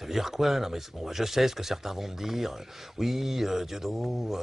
Ça veut dire quoi? Non, mais bon, bah, je sais ce que certains vont me dire. Oui, euh, Dieudo.